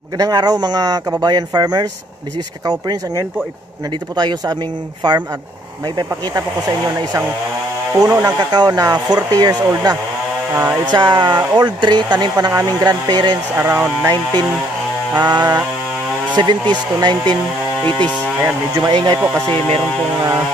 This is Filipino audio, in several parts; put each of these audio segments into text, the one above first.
Magandang araw mga kababayan farmers. This is Cacao Prince. Ngayon po, it- nandito po tayo sa aming farm at may papakita po ko sa inyo na isang puno ng kakao na 40 years old na. Ah, it's a old tree, tanim pa ng aming grandparents around 19 ah, 70s to 1980s. Ayan, medyo maingay po kasi meron pong ah,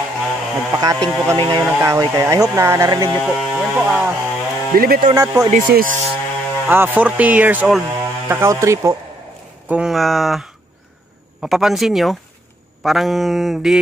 nagpakating po kami ngayon ng kahoy. Kaya I hope na narinig nyo po. Ayan po, ah, believe it or not po, this is ah, 40 years old cacao tree po kung ah, mapapansin nyo, parang di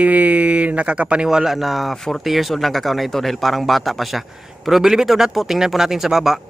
nakakapaniwala na 40 years old ng kakao na ito dahil parang bata pa siya. Pero believe it or not po, tingnan po natin sa baba.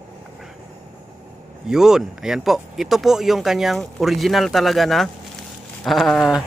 Yun, ayan po. Ito po yung kanyang original talaga na ah,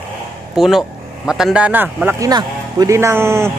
puno. Matanda na, malaki na. Pwede nang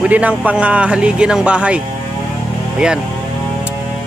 pwede nang panghaligi ng bahay. Ayan.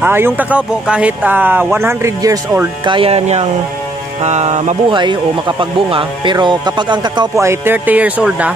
Ah, yung kakao po kahit ah, 100 years old kaya niyang ah, mabuhay o makapagbunga pero kapag ang kakao po ay 30 years old na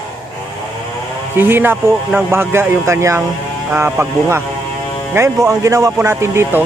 hihina po ng bahaga yung kanyang ah, pagbunga. Ngayon po ang ginawa po natin dito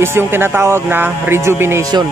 is yung tinatawag na rejuvenation.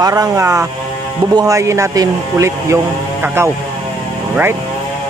Parang ah, bubuhayin natin ulit yung kakao. Alright?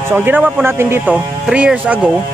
So ang ginawa po natin dito 3 years ago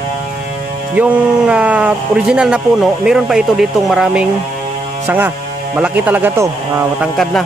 yung ah, original na puno, meron pa ito ditong maraming sanga. Malaki talaga to, ah, matangkad na.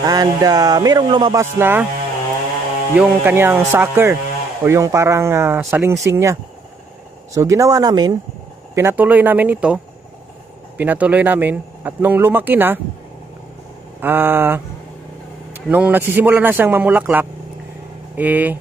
And ah, merong lumabas na yung kanyang sucker o yung parang ah, salingsing niya. So ginawa namin, pinatuloy namin ito. Pinatuloy namin at nung lumaki na ah nung nagsisimula na siyang mamulaklak eh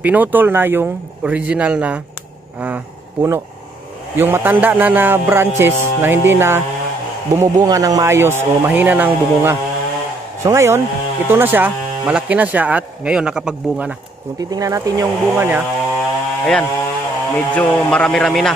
pinutol na yung original na ah, puno. Yung matanda na na branches na hindi na bumubunga ng maayos o mahina ng bumunga. So ngayon, ito na siya, malaki na siya at ngayon nakapagbunga na. Kung titingnan natin yung bunga niya, ayan, medyo marami-rami na.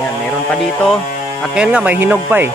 Ayan, meron pa dito. At ngayon nga, may hinog pa eh.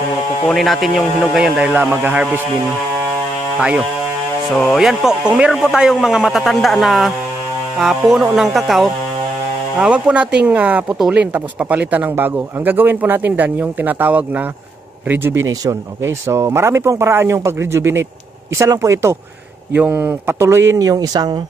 So, kukunin natin yung hinog ngayon dahil uh, mag-harvest din tayo. So, yan po. Kung meron po tayong mga matatanda na ah, puno ng kakao, ah, wag po nating ah, putulin tapos papalitan ng bago. Ang gagawin po natin dan yung tinatawag na rejuvenation. Okay? So, marami pong paraan yung pag-rejuvenate. Isa lang po ito. Yung patuloyin yung isang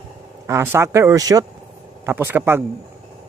ah, sucker or shoot. Tapos kapag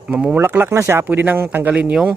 mamumulaklak na siya, pwede nang tanggalin yung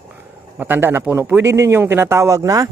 matanda na puno. Pwede din yung tinatawag na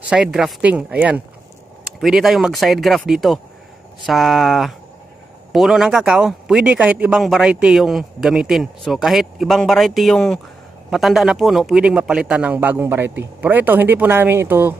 side grafting. Ayan. Pwede tayong mag side graft dito sa puno ng kakao. Pwede kahit ibang variety yung gamitin. So kahit ibang variety yung matanda na puno, pwedeng mapalitan ng bagong variety. Pero ito, hindi po namin ito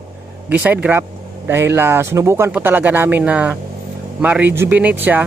gi-side graft dahil ah, sinubukan po talaga namin na ma-rejuvenate siya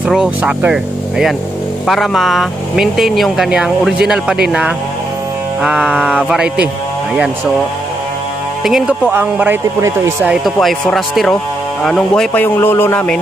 through sucker. Ayan. Para ma-maintain yung kanyang original pa din na ah, variety. Ayan. So, tingin ko po ang variety po nito is ah, ito po ay Forastero. Ah, nung buhay pa yung lolo namin,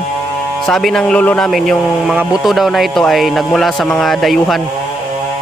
sabi ng lolo namin yung mga buto daw na ito ay nagmula sa mga dayuhan.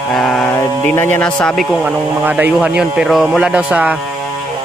Ah, di na niya nasabi kung anong mga dayuhan yun pero mula daw sa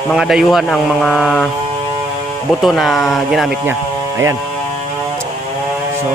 mga dayuhan ang mga buto na ginamit niya. Ayan. So,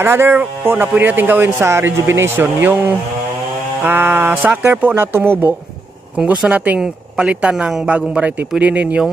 another po na pwede natin gawin sa rejuvenation, yung ah sucker po na tumubo, kung gusto nating palitan ng bagong variety, pwede din yung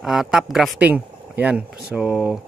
ah, top grafting. Ayan. So,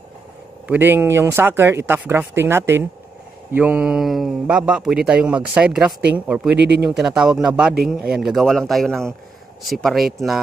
pwedeng yung sucker, i-top grafting natin. Yung baba, pwede tayong mag-side grafting or pwede din yung tinatawag na budding. Ayan, gagawa lang tayo ng separate na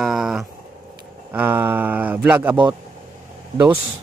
ah, vlog about those.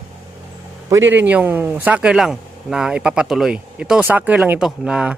Pwede rin yung sucker lang na ipapatuloy. Ito, sucker lang ito na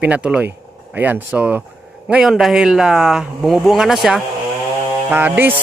pinatuloy. Ayan, so ngayon dahil ah, bumubunga na siya, ah, this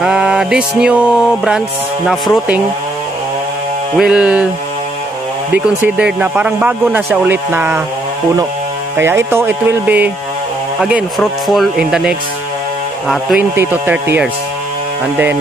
ah, this new branch na fruiting will be considered na parang bago na siya ulit na puno. Kaya ito, it will be again fruitful in the next ah, 20 to 30 years. And then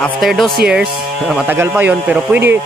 after those years, matagal pa yon pero pwede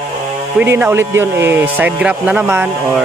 pwede na ulit yun eh, side graft na naman or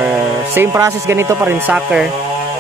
same process ganito pa rin sucker.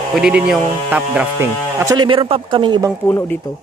Pwede din yung top grafting. Actually, meron pa kaming ibang puno dito.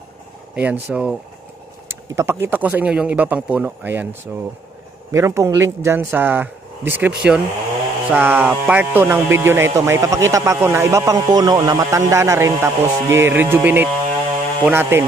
Ayan, so ipapakita ko sa inyo yung iba pang puno. Ayan, so meron pong link dyan sa description sa part 2 ng video na ito. May ipapakita pa ako na iba pang puno na matanda na rin tapos i-rejuvenate po natin.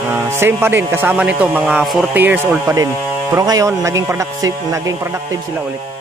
Ah, same pa din kasama nito mga 40 years old pa din. Pero ngayon naging productive naging productive sila ulit.